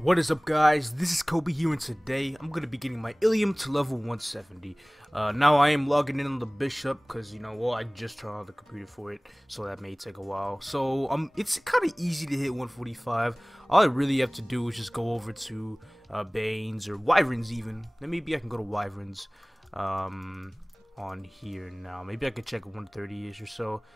What is up guys, this is Kobe here and today I'm going to be getting my Illium to level 170. Uh, now I am logging in on the Bishop because you know well I just turned on the computer for it so that may take a while. So um, it's kind of easy to hit 145. All I really have to do is just go over to uh, Banes or Wyverns even. Then maybe I can go to Wyverns um, on here now. Maybe I could check 130ish or so.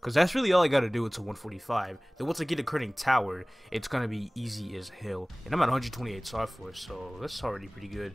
Because that's really all I got to do until 145. Then once I get a Kerning Tower, it's going to be easy as hell. And I'm at 128 Star Force, so that's already pretty good.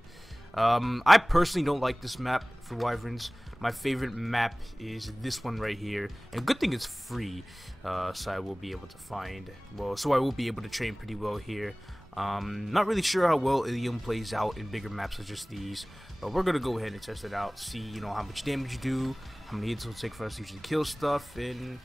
Um, I personally don't like this map for Wyverns. My favorite map is this one right here. And good thing it's free, uh, so I will be able to find, well, so I will be able to train pretty well here. Um, not really sure how well Illium plays out in bigger maps such as these, but we're gonna go ahead and test it out, see you know how much damage you do, how many hits it'll take for us to usually kill stuff, and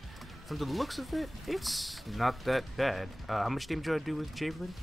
from the looks of it, it's not that bad. Uh, how much damage do I do with Javelin?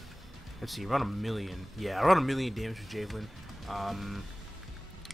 Let's see, around a million. Yeah, around a million damage with Javelin. Um,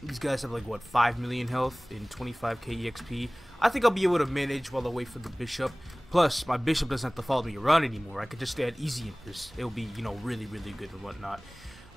these guys have like what 5 million health in 25k exp I think I'll be able to manage while I wait for the bishop plus my bishop doesn't have to follow me around anymore I could just stay at easy empress it'll be you know really really good and whatnot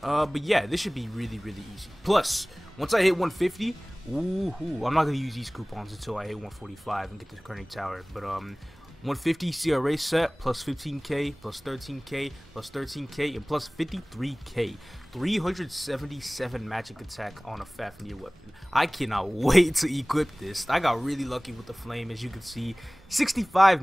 uh, but yeah this should be really really easy plus once I hit 150 ooh, I'm not gonna use these coupons until I hit 145 and get the Kerning Tower but um 150 CRA set plus 15k plus 13k plus 13k and plus 53k 377 magic attack on a Fafnir weapon. I cannot wait to equip this. I got really lucky with the flame as you can see. 65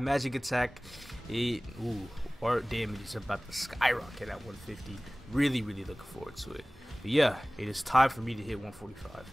magic attack. It ooh our damage is about to skyrocket at 150 really really looking forward to it. But yeah it is time for me to hit 145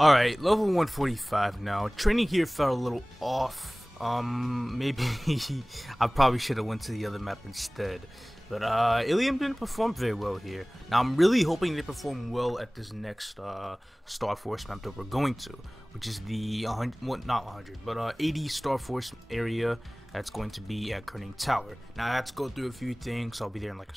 Alright, level 145 now. Training here felt a little off um, maybe I probably should have went to the other map instead. But uh, Illium didn't perform very well here. Now I'm really hoping they perform well at this next uh, Star Force map that we're going to, which is the 100, well, not 100, but uh, 80 Star Force area that's going to be at Kerning Tower. Now I have to go through a few things, so I'll be there in like a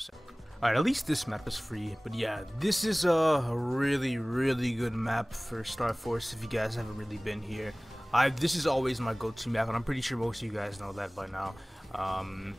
second. Alright, at least this map is free. But yeah, this is a really, really good map for Star Force if you guys haven't really been here. I this is always my go-to map, and I'm pretty sure most of you guys know that by now. Um,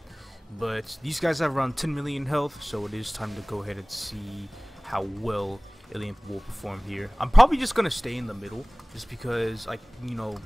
but these guys have around 10 million health, so it is time to go ahead and see how well Illium will perform here. I'm probably just gonna stay in the middle, just because like you know,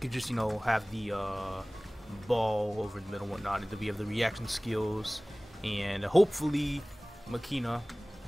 could just you know have the uh, ball over the middle and whatnot, and we have the reaction skills, and hopefully Machina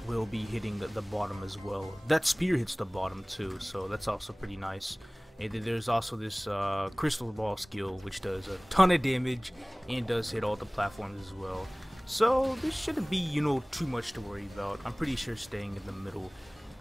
will be hitting the, the bottom as well. That spear hits the bottom too, so that's also pretty nice. And then there's also this uh, crystal ball skill, which does a ton of damage and does hit all the platforms as well. So this shouldn't be, you know, too much to worry about. I'm pretty sure staying in the middle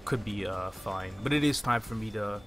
could be uh, fine. But it is time for me to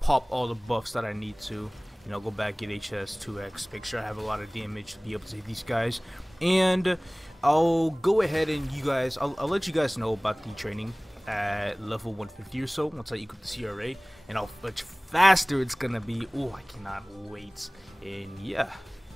pop all the buffs that I need to. You know, go back, get HS, 2x, make sure I have a lot of damage to be able to hit these guys. And I'll go ahead and you guys, I'll, I'll let you guys know about the training at level 150 or so once I equip the CRA and how much faster it's gonna be. Oh, I cannot wait. And yeah,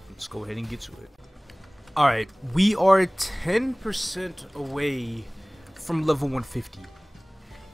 let's go ahead and get to it. Alright, we are 10% away from level 150.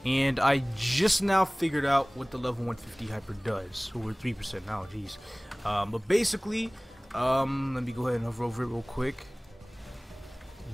And I just now figured out what the level 150 hyper does. So we're 3% now, jeez. Um, but basically, um, let me go ahead and hover over it real quick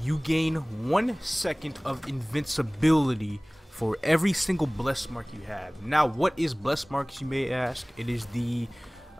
you gain one second of invincibility for every single blessed mark you have. Now, what is blessed marks, you may ask? It is the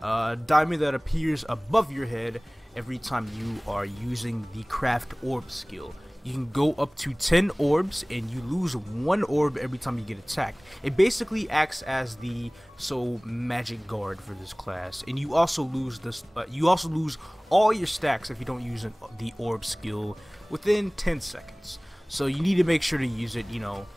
uh, diamond that appears above your head every time you are using the craft orb skill. You can go up to 10 orbs and you lose one orb every time you get attacked. It basically acts as the so magic guard for this class. And you also lose this uh, you also lose all your stacks if you don't use an, the orb skill within 10 seconds. So you need to make sure to use it, you know,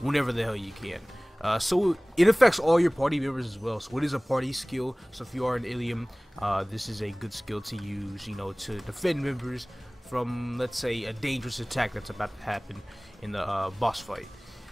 whenever the hell you can. Uh, so it affects all your party members as well. So it is a party skill. So if you are an Illium, uh, this is a good skill to use, you know, to defend members from, let's say, a dangerous attack that's about to happen in the uh, boss fight.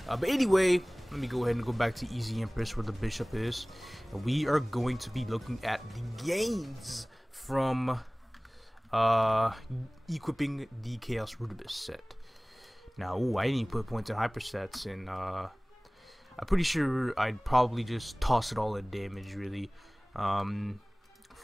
Uh, but anyway, let me go ahead and go back to Easy Empress where the bishop is. And we are going to be looking at the gains from uh, equipping the Chaos Root Abyss set. Now, ooh, I didn't put points in hyperstats, and uh, I'm pretty sure I'd probably just toss it all at damage, really. Um,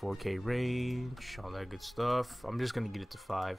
4k range, all that good stuff. I'm just gonna get it to 5.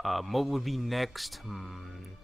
Uh, what would be next? Hmm.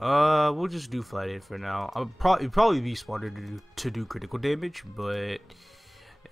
Uh, we'll just do flat hit for now. I'll probably probably be smarter to do, to do critical damage, but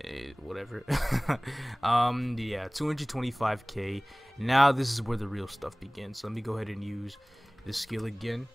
eh, whatever. um, yeah, 225k. Now this is where the real stuff begins. So let me go ahead and use this skill again.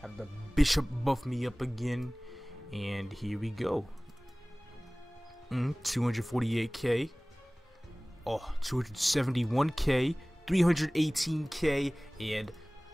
Have the bishop buff me up again, and here we go. Mm, 248k. Oh, 271k, 318k, and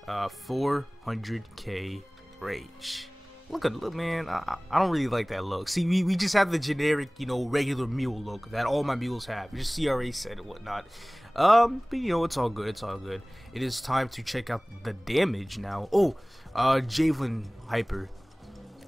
uh, 400k rage. Look at look, man. I, I don't really like that look. See, we, we just have the generic, you know, regular mule look that all my mules have. Just CRA said and whatnot. Um, but you know, it's all good. It's all good. It is time to check out the damage now. Oh, uh, Javelin Hyper.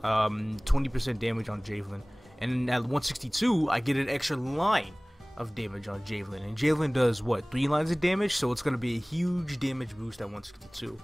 Um, 20% damage on Javelin. And at 162, I get an extra line of damage on Javelin. And Javelin does, what, 3 lines of damage? So it's going to be a huge damage boost at 162.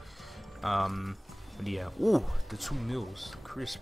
Um, but yeah. Ooh, the two mills. Crisp.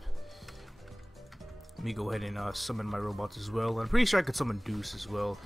Let me go ahead and uh, summon my robots as well. I'm pretty sure I could summon Deus as well.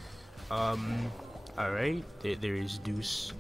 Um, alright. There, there is Deus.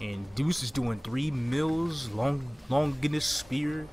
And Deus is doing 3 mills. Long, Longinus Spear.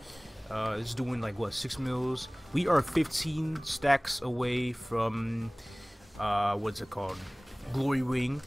Uh, it's doing like, what, 6 mills. We are 15 stacks away from uh, what's it called? Glory Wing.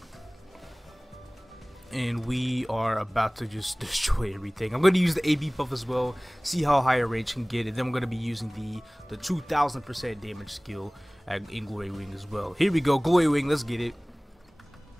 And we are about to just destroy everything. I'm going to use the AB buff as well, see how high a range can get, and then I'm going to be using the the 2000% damage skill at, in Glory Wing as well. Here we go, Glory Wing, let's get it.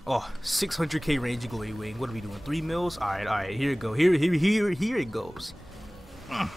Oh, 600k range Glory Wing. What are we doing? Three mils? Alright, alright, here it go. Here, here, here, here it goes. Mm.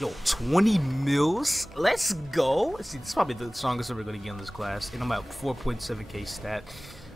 Yo, 20 mils? Let's go. See, this is probably the strongest we're going to get in this class. And I'm at 4.7k stat.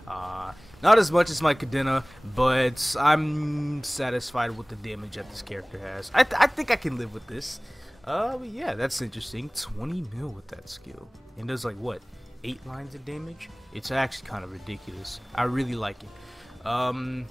Uh, not as much as my Cadena, but I'm satisfied with the damage that this character has. I, th I think I can live with this. Uh, yeah, that's interesting. 20 mil with that skill. And does like, what, 8 lines of damage? It's actually kind of ridiculous. I really like it. Um,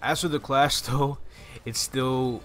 as for the class, though, it's still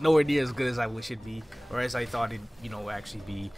nowhere near as good as I wish it'd be, or as I thought it, you know, actually be.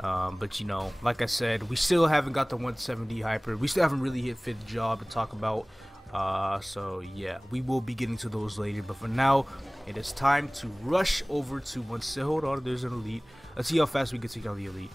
Um, but you know, like I said, we still haven't got the 170 hyper. We still haven't really hit fifth job to talk about. Uh, so yeah, we will be getting to those later. But for now, it is time to rush over to one. Hold on, there's an elite. Let's see how fast we can take out the elite.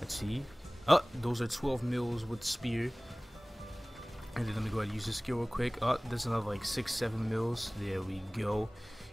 Let's see. Oh, those are 12 mils with spear. And then let me go ahead and use this skill real quick. Oh, there's another like six, seven mils. There we go.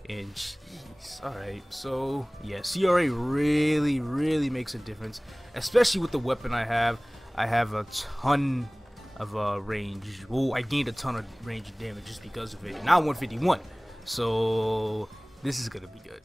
And jeez, alright. So yeah, CRA really, really makes a difference. Especially with the weapon I have. I have a ton of uh, range. Well, I gained a ton of range damage just because of it. Now 151. So this is gonna be good.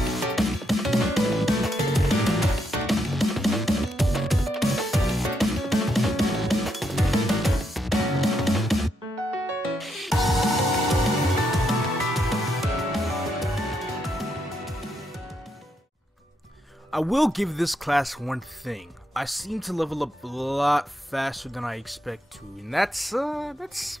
I will give this class one thing. I seem to level up a lot faster than I expect to, and that's uh, that's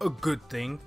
a good thing.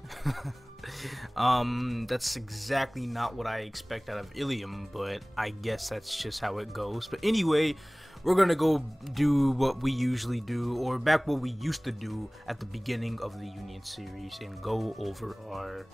um, that's exactly not what I expect out of Illium, but I guess that's just how it goes. But anyway, we're gonna go do what we usually do, or back what we used to do at the beginning of the Union series, and go over our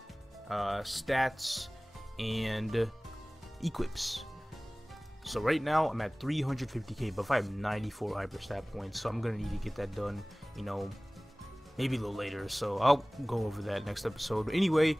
uh, stats and equips. So right now I'm at 350k, but if I have 94 hyper stat points, so I'm gonna need to get that done, you know, maybe a little later. So I'll go over that next episode. Anyway,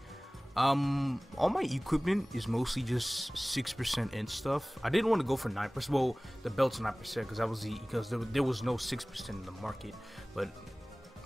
um, all my equipment is mostly just 6% and stuff. I didn't want to go for 9%. Well, the belt's 9% because that was the because there, there was no 6% in the market. But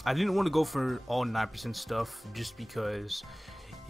I didn't want to go for all 9% stuff just because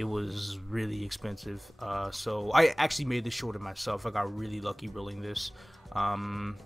it was really expensive. Uh, so I actually made this shorter myself. I got really lucky rolling this. Um,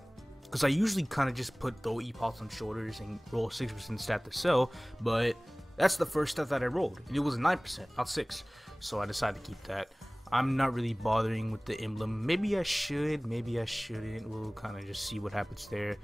because I usually kind of just put throw epochs on shoulders and roll 6% stat to sell, but that's the first stat that I rolled. And it was 9%, not 6 so I decided to keep that. I'm not really bothering with the emblem. Maybe I should, maybe I shouldn't. We'll kind of just see what happens there.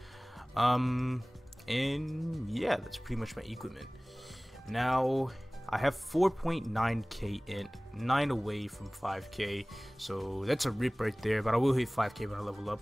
Um, and yeah, that's pretty much my equipment. Now, I have 4.9k in, 9 away from 5k, so that's a rip right there, but I will hit 5k when I level up.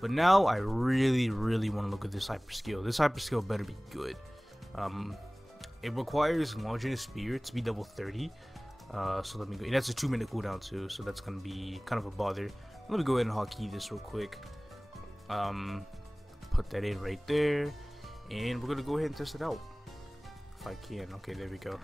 But now I really, really want to look at this hyper skill. This hyper skill better be good. Um, it requires Longinus Spear to be level 30. Uh, so let me go. and That's a two minute cooldown too, so that's gonna be kind of a bother. Let me go ahead and hotkey this real quick. Um, put that in right there, and we're gonna go ahead and test it out. If I can. Okay, there we go.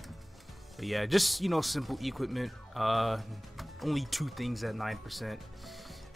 But yeah, just you know, simple equipment. Uh, only two things at nine percent.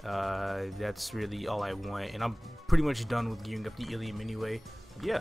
Uh, that's really all I want, and I'm pretty much done with gearing up the Illium anyway. But yeah,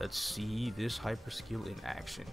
let's see this hyper skill in action.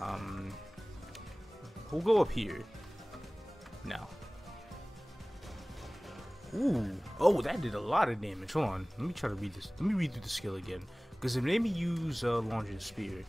Um, We'll go up here. Now. Ooh. Oh, that did a lot of damage. Hold on. Let me try to read this. Let me read through the skill again. Because it made me use uh, Longinus Spear.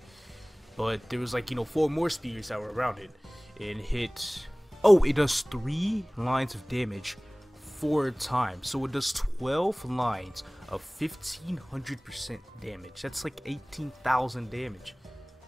But there was like, you know, four more spears that were around it. And hit... Oh, it does three lines of damage four times. So it does 12 lines of 1500% damage. That's like 18,000 damage.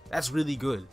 That's really good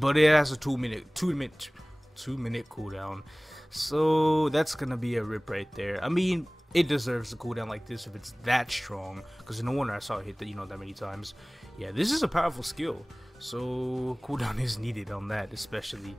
but it has a two minute two minute two minute cooldown so that's gonna be a rip right there i mean it deserves a cooldown like this if it's that strong because no wonder i saw it hit that you know that many times yeah this is a powerful skill so cooldown is needed on that especially.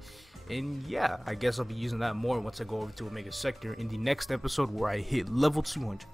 And yeah i guess i'll be using that more once i go over to omega sector in the next episode where i hit level 200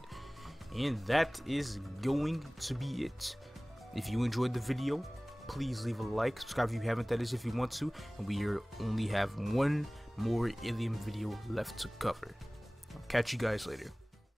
and that is going to be it. If you enjoyed the video please leave a like subscribe if you haven't that is if you want to and we only have one more Illium video left to cover. Catch you guys later